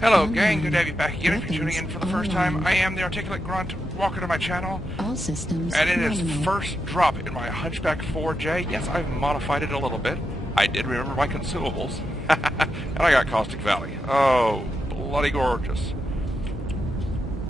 Hello, gang. Good to have you back again. If you're tuning in for the first time, I am the Articulate Grunt. Welcome to my channel. All systems. And it is first drop in my Hunchback 4J. Yes, I've modified it a little bit. I did remember my consumables. and I got Caustic Valley. Oh, bloody gorgeous.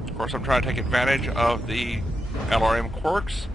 Of course, I'm trying to take advantage of the LRM quirks.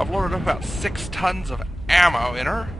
I've loaded up about six tons of ammo in her.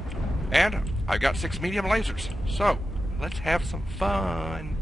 And I've got six medium lasers. So, let's have some fun.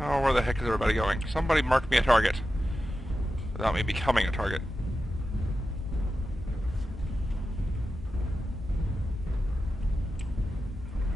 Oh, where the heck is everybody going? Somebody mark me a target. Without me becoming a target.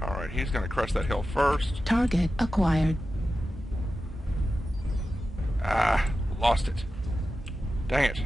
Alright, he's gonna crest that hill first. Target acquired. Ah, lost it. Dang it.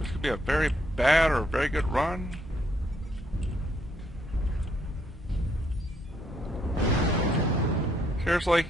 This could be a very bad or a very good run. Seriously?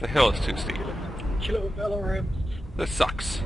The hill is too steep. Kilo LRM. This sucks.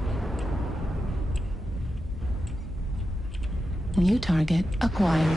New target acquired.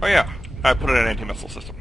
Oh yeah, I put in an anti-missile system.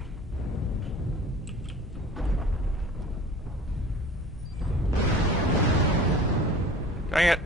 Dang it.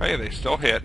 Oh, hey, they still hit.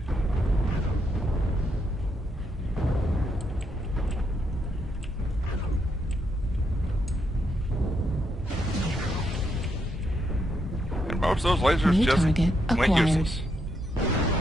And most of those lasers New just target went acquired. useless.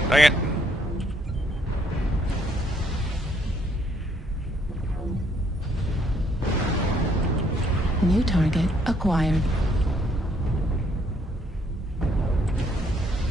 Dang it. New target acquired.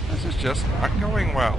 This is just not going well.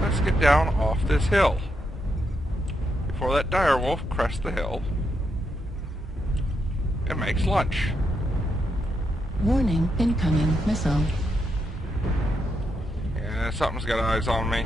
Let's get down off this hill. Before that direwolf crests the hill and makes lunch. Warning incoming missile. Yeah, something's got eyes on me.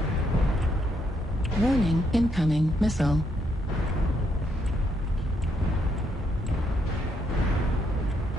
Warning incoming missile.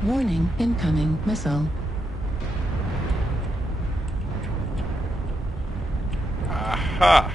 Warning incoming missile. Aha!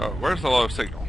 Oh, where's the low signal?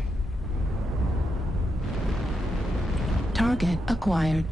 Target acquired.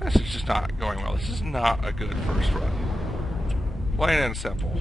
This is just This is not a good first run. Plain and simple.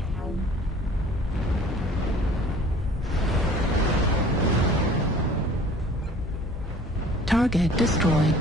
Target destroyed.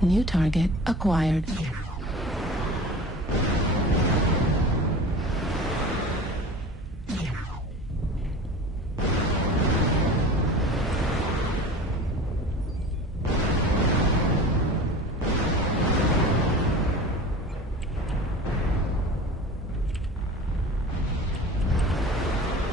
New target acquired.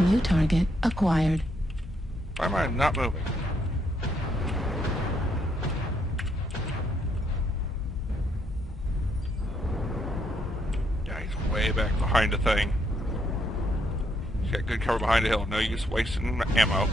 New target acquired. Why am I not moving? Yeah, he's way back behind the thing. He's got good cover behind the hill. No use wasting ammo.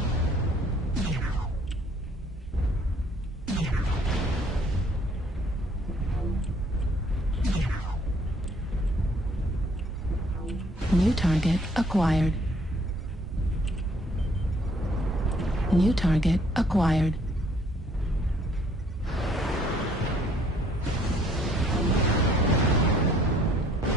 New target acquired. New target acquired.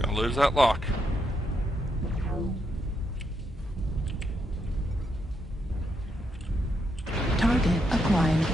Gonna lose that lock. Acquired.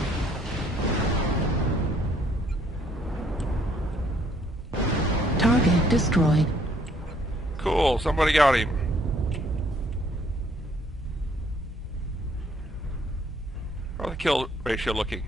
Target destroyed. Cool, somebody got him. How's the kill ratio looking?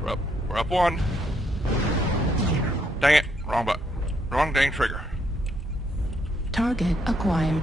We're up, we're up one. Dang it, wrong button. Wrong dang trigger. Target acquired.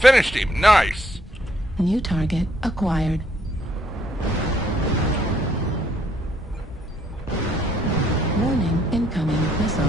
Finished him, nice. New target acquired. Warning, incoming missile.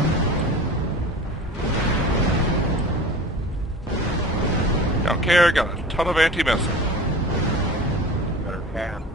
Don't care, got a ton of anti-missile. Better can.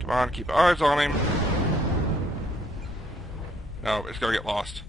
Come on, keep eyes on him. No, it's gonna get lost.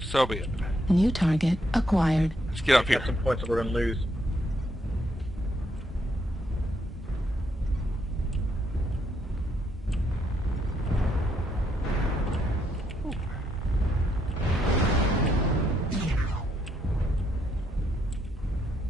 So be it. New target acquired. Let's get up Got here. some points that we're gonna lose.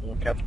We'll cap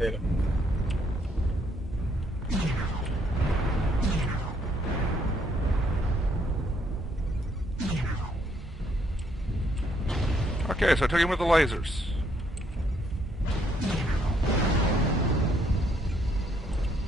Okay, so I took him with the lasers.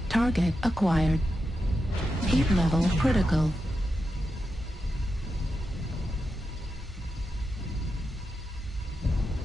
Target acquired. Heat level critical.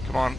Come on.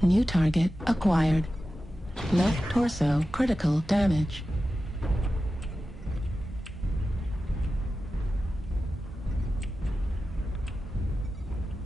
New target acquired. Left torso critical damage.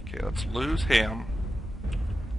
Okay, let's lose him.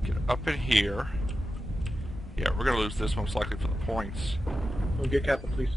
Get up in here. Yeah, we're gonna lose this most likely for the points. We'll get Kappa, please.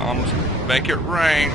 Um, let's make it rain.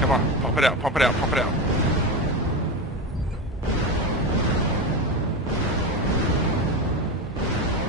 Come on, pump it out, pump it out, pump it out.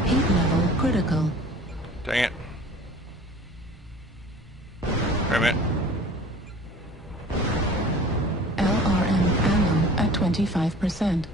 Heat level critical. Dang it. Wait a minute. LRM ammo at 25%.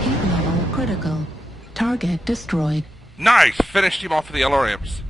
Heat level critical. Target destroyed. Nice! Finished him off with the LRMs.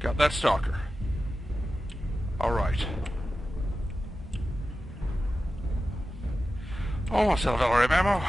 Got that stalker. Alright. Almost out of LRM ammo.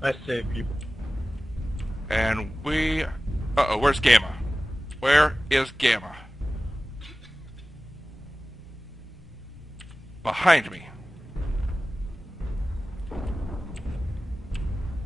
Nice save, people. And we... Uh-oh, where's Gamma? Where is Gamma? Behind me.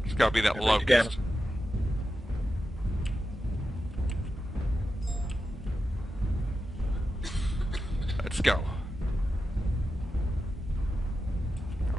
It's gotta be that where's Gamma? Let's go.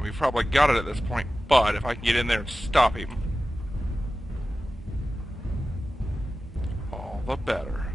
We've probably got it at this point, but if I can get in there and stop him, all the better.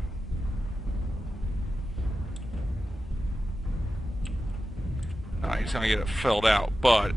Nah, he's gonna get it filled out, but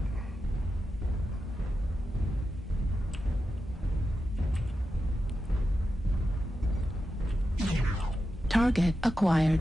Target acquired.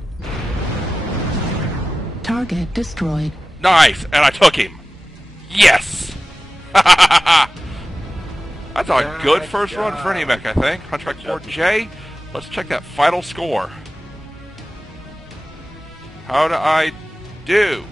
Target destroyed. nice, and I took him. Yes. That's a good Nice first run for any mech, I think. Hunchback Good job. 4J. Let's check that final score. How do I do?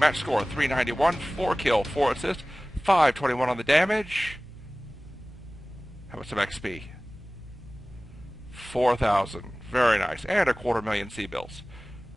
Match score 391, 4 kill, 4 assist, 521 on the damage. How about some XP? 4,000. Very nice. And a quarter million C-bills.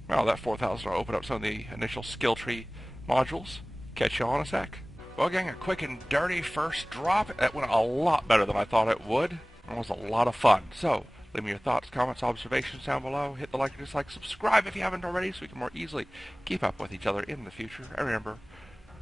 Well, that 4,000 will open up some of the initial skill tree modules. Catch you all in a sec. Well, gang, a quick and dirty first drop. That went a lot better than I thought it would. It was a lot of fun. So, leave me your thoughts, comments, observations down below. Hit the like and dislike, subscribe if you haven't already so we can more easily keep up with each other in the future. And remember,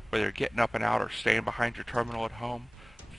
whether you're getting up and out or staying behind your terminal at home,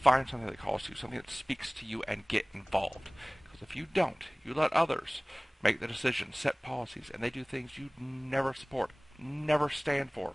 find something that calls to you, something that speaks to you, and get involved. Because if you don't, you let others make the decisions, set policies, and they do things you never support, never stand for,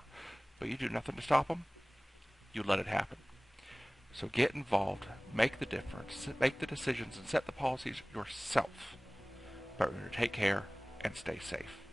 but you do nothing to stop them, you let it happen. So get involved, make the difference, make the decisions, and set the policies yourself. But remember take care and stay safe.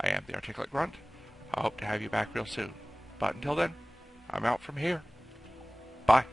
I am the Articulate Grunt. I hope to have you back real soon. But until then, I'm out from here. Bye.